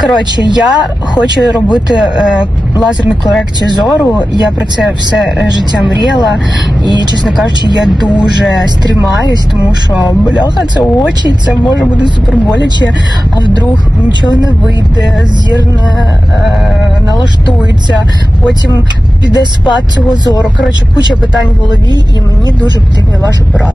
Коротше, я хочу робити е, лазерну корекцію зору. Я про це все життя мріяла. І, чесно кажучи, я дуже стрімаюсь, тому що бляха, це очі, це може бути супер боляче. А вдруг нічого не вийде, зір не е, налаштується, потім піде спад цього зору. Коротше, куча питань в голові, і мені дуже потрібна ваша порада.